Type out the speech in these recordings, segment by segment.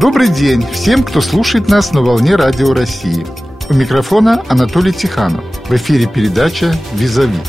Добрый день всем, кто слушает нас на волне Радио России. У микрофона Анатолий Тиханов. В эфире передача «Визави».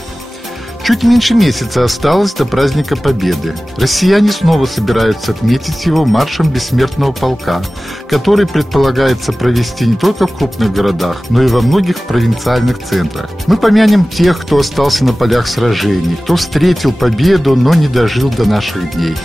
Чуть меньше месяца осталось до праздника Победы. Россияне снова собираются отметить его маршем бессмертного полка, который предполагается провести не только в крупных городах, но и во многих провинциальных центрах. Мы помянем тех, кто остался на полях сражений, кто встретил победу, но не дожил до наших дней.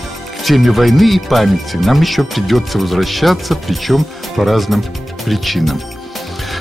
Теме войны и памяти нам еще придется возвращаться, причем по разным причинам.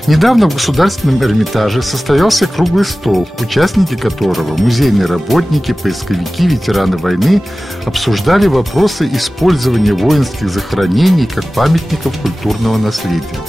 Недавно в Государственном Эрмитаже состоялся круглый стол, участники которого, музейные работники, поисковики, ветераны войны, обсуждали вопросы использования воинских захоронений как памятников культурного наследия.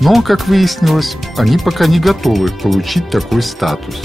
Но, как выяснилось, они пока не готовы получить такой статус.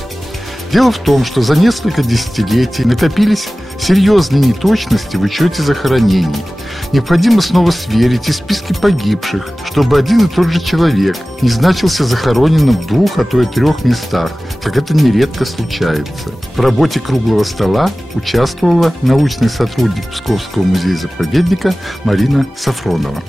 Дело в том, что за несколько десятилетий накопились серьезные неточности в учете захоронений. Необходимо снова сверить и списки погибших, чтобы один и тот же человек не значился захороненным в двух, а то и трех местах, как это нередко случается. В работе круглого стола участвовала научный сотрудник Псковского музея-заповедника Марина Сафронова.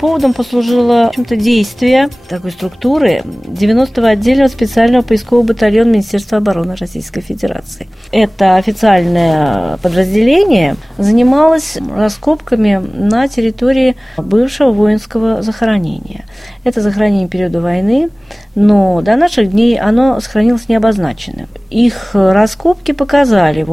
Поводом послужило в общем-то, действие такой структуры 90-го отдельного специального поискового батальона Министерства обороны Российской Федерации. Это официальное подразделение занималось раскопками на территории бывшего воинского захоронения. Это захоронение периода войны, но до наших дней оно сохранилось необозначенным. Их раскопки показали, в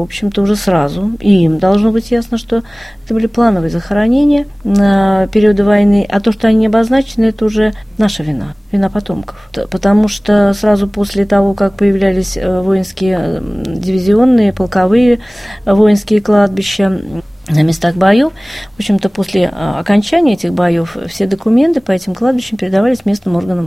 общем-то, уже сразу, и им должно быть ясно, что это были плановые захоронения на периоды войны, а то, что они обозначены, это уже наша вина, вина потомков. Потому что сразу после того, как появлялись э, воинские дивизионные, полковые воинские кладбища, на местах боев. В общем-то, после а, окончания этих боев все документы по этим кладбищам передавались местным органам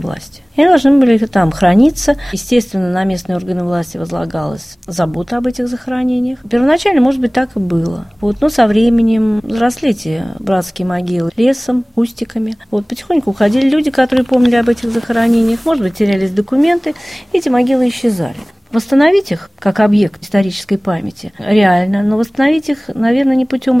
власти. И они должны были там храниться. Естественно, на местные органы власти возлагалась забота об этих захоронениях. Первоначально, может быть, так и было. Вот, но со временем взросли эти братские могилы лесом, устиками. Вот, потихоньку уходили люди, которые помнили об этих захоронениях. Может быть, терялись документы. Эти могилы исчезали. Восстановить их как объект исторической памяти реально, но восстановить их, наверное, не путем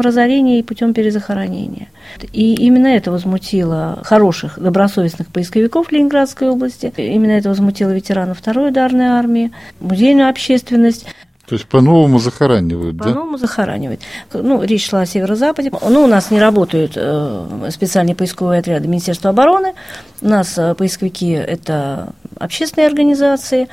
разорения и путем перезахоронения. И именно это возмутило хороших, добросовестных поисковиков Ленинградской области, именно это возмутило ветеранов Второй ударной армии, музейную общественность. То есть по-новому захоранивают, по да? По-новому захоранивают. Ну, речь шла о северо-западе. Ну, у нас не работают э, специальные поисковые отряды Министерства обороны. У нас э, поисковики – это общественные организации.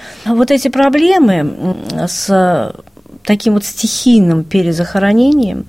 Вот эти проблемы с таким вот стихийным перезахоронением,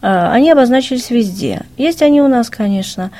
э, они обозначились везде. Есть они у нас, конечно.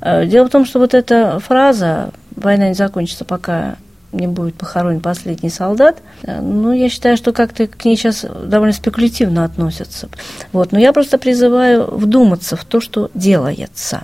Э, дело в том, что вот эта фраза «война не закончится, пока не будет похоронен последний солдат. Ну, я считаю, что как-то к ней сейчас довольно спекулятивно относятся. Вот. Но я просто призываю вдуматься в то, что делается.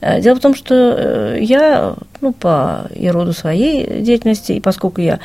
Э, дело в том, что э, я, ну, по и роду своей деятельности, и поскольку я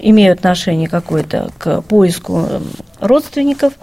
имею отношение какое-то к поиску родственников,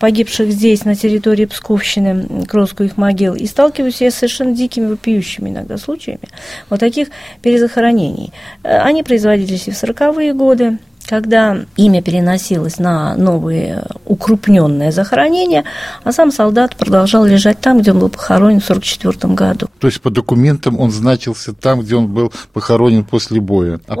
погибших здесь, на территории Псковщины, к розыску их могил, и сталкиваюсь я с совершенно дикими, вопиющими иногда случаями вот таких перезахоронений. Э, они производились и в 40-е годы, когда имя переносилось на новые укрупненное захоронение, а сам солдат продолжал лежать там, где он был похоронен в 1944 году. То есть по документам он значился там, где он был похоронен после боя, а он,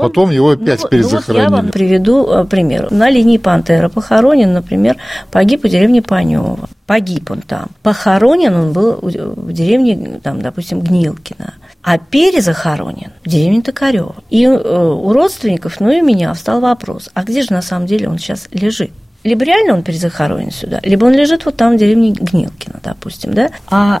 потом его опять ну, перезахоронили. Ну, вот я вам приведу э, пример. На линии Пантера похоронен, например, погиб в деревне Панева. Погиб он там. Похоронен он был в деревне, там, допустим, Гнилкина а перезахоронен в деревне Токарева. И э, у родственников, ну и у меня встал вопрос, а где же на самом деле он сейчас лежит? либо реально он перезахоронен сюда, либо он лежит вот там в деревне Гнилкино, допустим, да. А,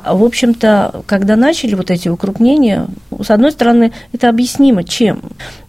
в общем-то, когда начали вот эти укрупнения, с одной стороны, это объяснимо чем.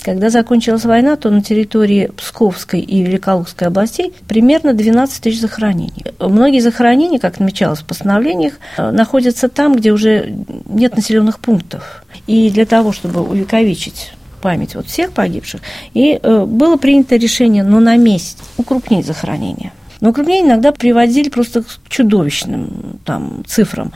Когда закончилась война, то на территории Псковской и Великолукской областей примерно 12 тысяч захоронений. Многие захоронения, как отмечалось в постановлениях, находятся там, где уже нет населенных пунктов. И для того, чтобы увековечить память вот всех погибших. И э, было принято решение, ну, на месяц укрупнить захоронение. Но укрупнение иногда приводили просто к чудовищным там, цифрам.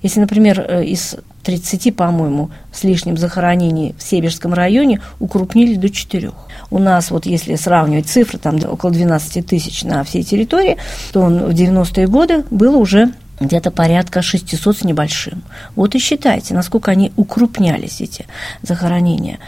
Если, например, э, из 30, по-моему, с лишним захоронений в Северском районе укрупнили до 4. У нас, вот если сравнивать цифры, там около 12 тысяч на всей территории, то он в 90-е годы было уже где-то порядка 600 с небольшим. Вот и считайте, насколько они укрупнялись, эти захоронения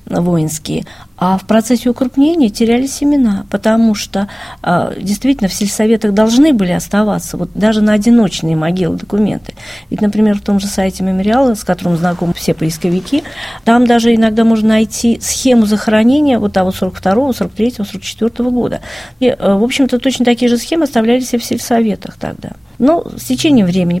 воинские. А в процессе укрупнения теряли семена, потому что а, действительно в сельсоветах должны были оставаться вот даже на одиночные могилы документы. Ведь, например, в том же сайте мемориала, с которым знакомы все поисковики, там даже иногда можно найти схему захоронения вот того 42-го, 43-го, 44-го года. И, а, в общем-то, точно такие же схемы оставлялись и в сельсоветах тогда. Но с течением времени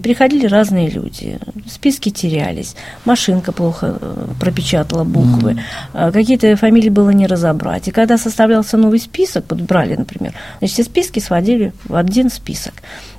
приходили разные люди, списки терялись, машинка плохо э, пропечатала буквы, mm-hmm. какие-то фамилии было не разобрать. И когда составлялся новый список, подбрали, например, значит, все списки сводили в один список.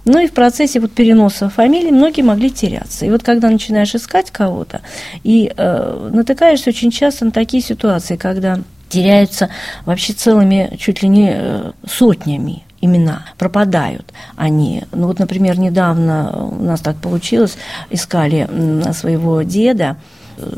Ну и в процессе вот переноса фамилий многие могли теряться. И вот когда начинаешь искать кого-то, и э, натыкаешься очень часто на такие ситуации, когда теряются вообще целыми чуть ли не э, сотнями имена, пропадают они. Ну вот, например, недавно у нас так получилось, искали своего деда,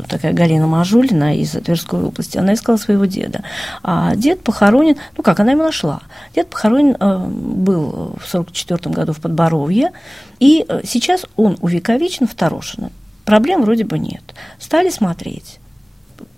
такая Галина Мажулина из Тверской области, она искала своего деда. А дед похоронен, ну как, она его нашла. Дед похоронен э, был в 44 году в Подборовье, и э, сейчас он увековечен в Торошино. Проблем вроде бы нет. Стали смотреть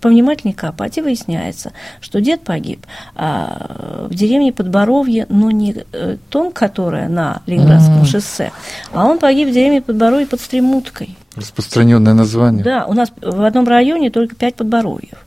повнимательнее копать, и выясняется, что дед погиб а, в деревне Подборовье, но не э, том, которая на Ленинградском mm-hmm. шоссе, а он погиб в деревне Подборовье под Стремуткой. Распространенное название. Да, у нас в одном районе только пять подборовьев.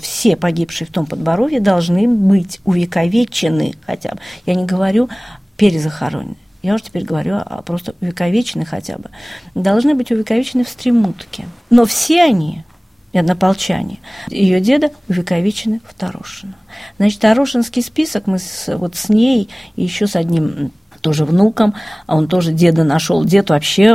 Все погибшие в том подборовье должны быть увековечены хотя бы. Я не говорю перезахоронены. Я уже теперь говорю о просто увековечены хотя бы. Должны быть увековечены в Стремутке. Но все они и однополчане. Ее деда увековечены в Тарошино. Значит, Тарошинский список мы с, вот с ней и еще с одним тоже внуком, а он тоже деда нашел. Дед вообще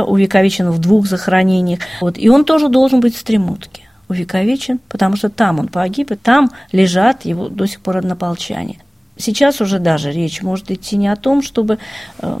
увековечен в двух захоронениях. Вот, и он тоже должен быть в Стремутке увековечен, потому что там он погиб, и там лежат его до сих пор однополчане. Сейчас уже даже речь может идти не о том, чтобы э,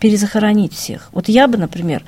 перезахоронить всех. Вот я бы, например,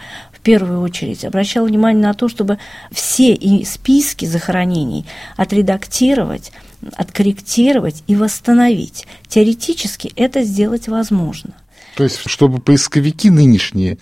первую очередь обращал внимание на то, чтобы все и списки захоронений отредактировать, откорректировать и восстановить. Теоретически это сделать возможно. То есть, чтобы поисковики нынешние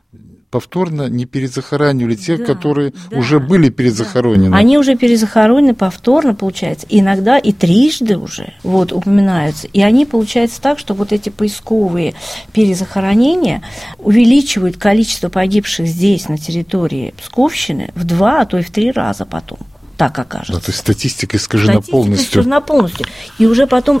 повторно не перезахоранивали тех, да, которые да, уже были перезахоронены. Да. Они уже перезахоронены повторно, получается, иногда и трижды уже вот, упоминаются. И они, получается так, что вот эти поисковые перезахоронения увеличивают количество погибших здесь, на территории Псковщины, в два, а то и в три раза потом так окажется. Да, то есть статистика искажена статистика полностью. искажена полностью. И уже потом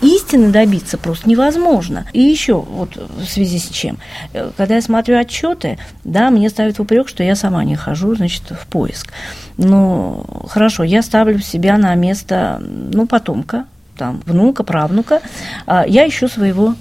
истины добиться просто невозможно. И еще вот в связи с чем. Э, когда я смотрю отчеты, да, мне ставят в упрек, что я сама не хожу, значит, в поиск. Ну, хорошо, я ставлю себя на место, ну, потомка, там, внука, правнука. А я ищу своего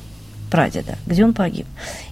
прадеда, где он погиб.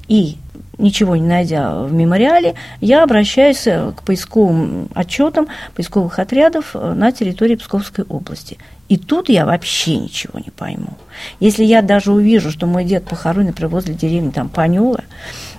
И ничего не найдя в мемориале, я обращаюсь э, к поисковым отчетам поисковых отрядов э, на территории Псковской области. И тут я вообще ничего не пойму. Если я даже увижу, что мой дед похоронен, например, возле деревни там Панева,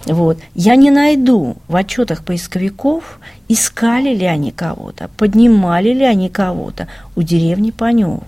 вот, я не найду в отчетах поисковиков, искали ли они кого-то, поднимали ли они кого-то у деревни Панева.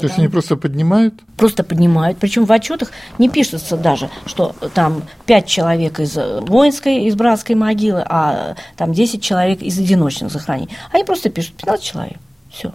То есть они просто поднимают? Просто поднимают. Причем в отчетах не пишется даже, что там 5 человек из воинской, из братской могилы, а там 10 человек из одиночных захоронений. Они просто пишут 15 человек. Все.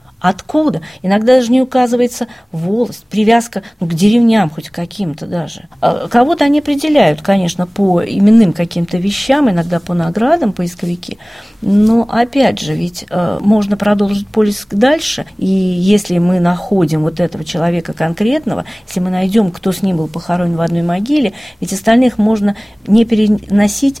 Откуда? Иногда даже не указывается волость, привязка ну, к деревням хоть каким-то даже. А кого-то они определяют, конечно, по именным каким-то вещам, иногда по наградам поисковики. Но опять же, ведь э, можно продолжить поиск дальше, и если мы находим вот этого человека конкретного, если мы найдем, кто с ним был похоронен в одной могиле, ведь остальных можно не переносить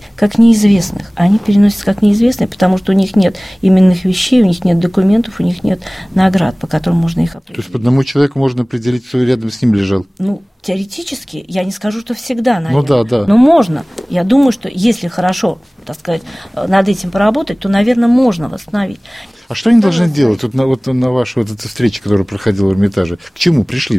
как неизвестных, они переносятся как неизвестные, потому что у них нет именных вещей, у них нет документов, у них нет наград, по которым можно их определить. То есть по одному человеку можно определить, кто рядом с ним лежал? Ну, теоретически, я не скажу, что всегда, наверное. Ну да, да. Но можно. Я думаю, что если хорошо, так сказать, над этим поработать, то, наверное, можно восстановить. А что они да, должны делать вот на, вот на вашей вот этой встрече, которая проходила в Эрмитаже? К чему пришли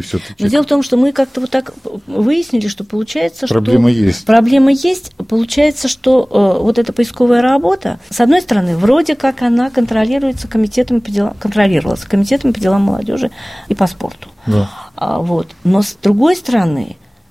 все-таки? Но дело в том, что мы как-то вот так выяснили, что получается, проблема что... есть. Проблема есть. Получается, что э, вот эта поисковая работа, с одной стороны, вроде как она контролируется комитетом по делам, контролировалась комитетом по делам молодежи и по спорту. Да. А, вот. Но с другой стороны,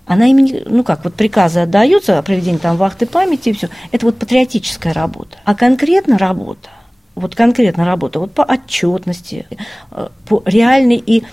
Она имени, ну как, вот приказы отдаются о проведении там вахты памяти и все. Это вот патриотическая работа. А конкретно работа, вот конкретно работа вот по отчетности, э, по реальной и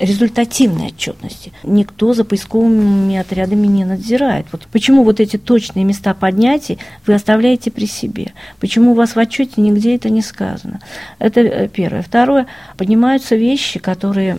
результативной отчетности. Никто за поисковыми отрядами не надзирает. Вот почему вот эти точные места поднятий вы оставляете при себе? Почему у вас в отчете нигде это не сказано? Это э, первое. Второе, поднимаются вещи, которые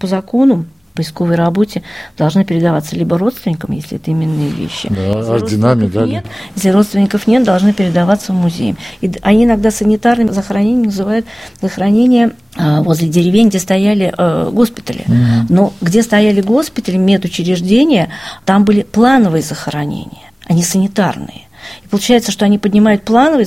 по закону поисковой работе должны передаваться либо родственникам, если это именные вещи. Да, орденами, да. Нет, если родственников нет, должны передаваться в музей. И они иногда санитарным захоронением называют захоронение а, возле деревень, где стояли э, госпитали. Угу. Но где стояли госпитали, медучреждения, там были плановые захоронения, а не санитарные. И получается, что они поднимают плановые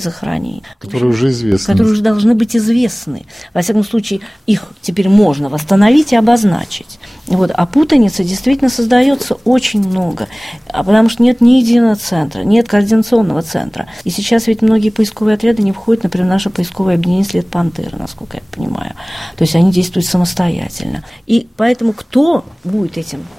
захоронения, которые уже известны. Которые уже должны быть известны. Во всяком случае, их теперь можно восстановить и обозначить. Вот. А путаницы действительно создается очень много, а потому что нет ни единого центра, нет координационного центра. И сейчас ведь многие поисковые отряды не входят, например, в наше поисковое объединение «След Пантеры», насколько я понимаю. То есть они действуют самостоятельно. И поэтому кто будет этим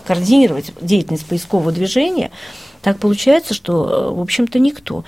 координировать деятельность поискового движения – так получается, что, в общем-то, никто.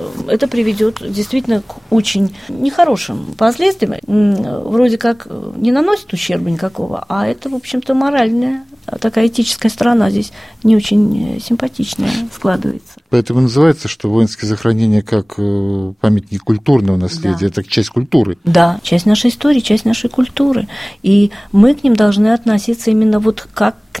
Это приведет действительно к очень нехорошим последствиям. Вроде как не наносит ущерба никакого, а это, в общем-то, моральная такая этическая сторона здесь не очень симпатичная складывается. Поэтому называется, что воинские захоронения как э, памятник культурного наследия, да. это часть культуры. Да, часть нашей истории, часть нашей культуры. И мы к ним должны относиться именно вот как к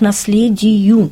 наследию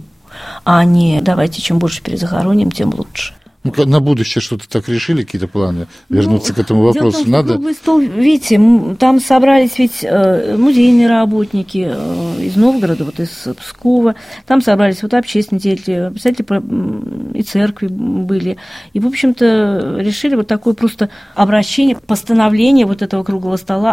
а не давайте чем больше перезахороним, тем лучше. Ну, на будущее что-то так решили, какие-то планы? Вернуться ну, к этому вопросу том, надо? Стол, видите, там собрались ведь э, музейные работники э, из Новгорода, вот из Пскова, там собрались вот общественные деятели, представители и церкви были. И, в общем-то, решили вот такое просто обращение, постановление вот этого круглого стола,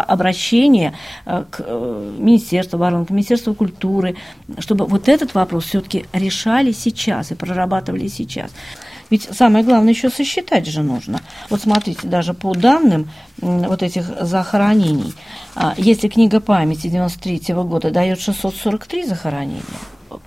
обращение э, к Министерству обороны, к Министерству культуры, чтобы вот этот вопрос все-таки решали сейчас и прорабатывали сейчас. Ведь самое главное еще сосчитать же нужно. Вот смотрите, даже по данным вот этих захоронений, а, если книга памяти 93 года дает 643 захоронения,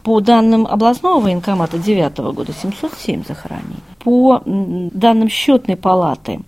по данным областного военкомата 9 года 707 захоронений. По данным счетной палаты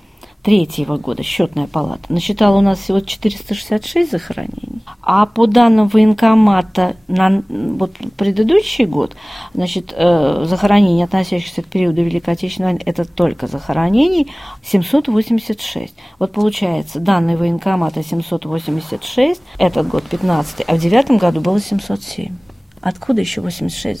третьего года счетная палата насчитала у нас всего 466 захоронений, а по данным военкомата на вот предыдущий год, значит, э, захоронений, относящихся к периоду Великой Отечественной войны, это только захоронений 786. Вот получается, данные военкомата 786, этот год 15, а в девятом году было 707. Откуда еще 86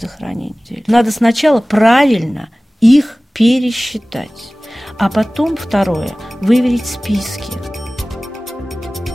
захоронений? Надо сначала правильно их пересчитать. А потом, второе, выверить списки.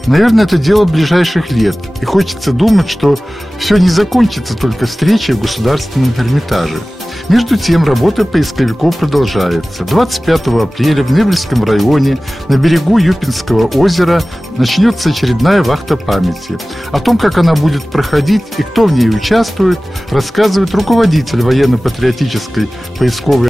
Наверное, это дело ближайших лет. И хочется думать, что все не закончится только встречей в Государственном Эрмитаже – между тем, работа поисковиков продолжается. 25 апреля в Невельском районе на берегу Юпинского озера начнется очередная вахта памяти. О том, как она будет проходить и кто в ней участвует, рассказывает руководитель военно-патриотической поисковой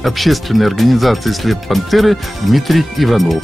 общественной организации «След Пантеры» Дмитрий Иванов.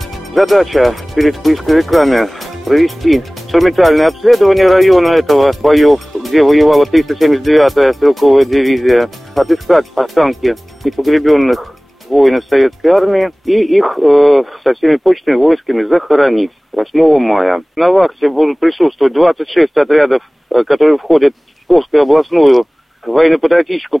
Задача перед поисковиками провести инструментальное обследование района этого боев, где воевала 379-я стрелковая дивизия, отыскать останки непогребенных воинов советской армии и их э, со всеми почтами воинскими захоронить 8 мая. На вахте будут присутствовать 26 отрядов, э, которые входят в Псковскую областную военно-патриотическую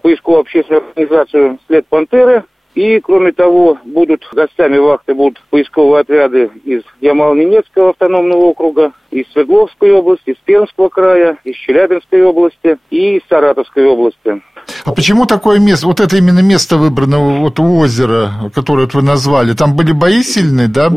поисковую общественную организацию «След Пантеры», и, кроме того, будут гостями вахты будут поисковые отряды из Ямал-Ненецкого автономного округа, из Свердловской области, из Пермского края, из Челябинской области и из Саратовской области. А почему такое место, вот это именно место выбрано, вот у озера, которое вы назвали, там были бои сильные, да?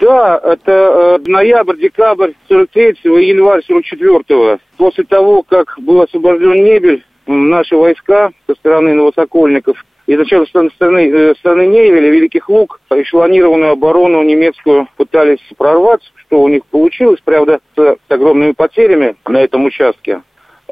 Да, это э, ноябрь, декабрь 43-го и январь 44-го. После того, как был освобожден Небель, наши войска со стороны Новосокольников Изначально со стороны, э, стороны Невеля, Великих Луг, эшелонированную оборону немецкую пытались прорваться, что у них получилось, правда, с огромными потерями на этом участке.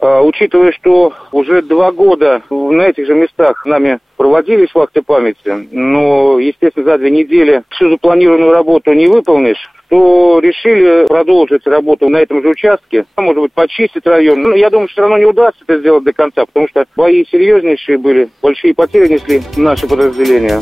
А, учитывая, что уже два года на этих же местах нами проводились вахты памяти, но, естественно, за две недели всю запланированную работу не выполнишь, то решили продолжить работу на этом же участке, может быть, почистить район. Но я думаю, что все равно не удастся это сделать до конца, потому что бои серьезнейшие были, большие потери несли наши подразделения.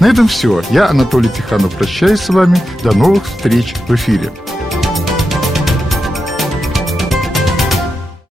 На этом все. Я, Анатолий Тиханов, прощаюсь с вами. До новых встреч в эфире.